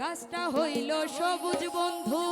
গাছটা হইল সবুজ বন্ধু।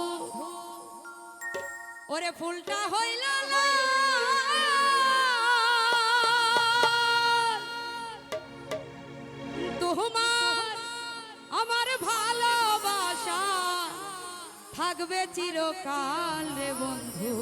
ওরে ফুলটা হইল তোমার আমার ভালোবাসা থাকবে চিরকাল রে বন্ধু।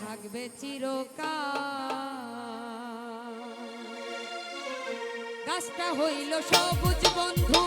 থাকবে চিরকাল। গাছটা হইল সবুজ বন্ধু।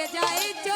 থেকে যাই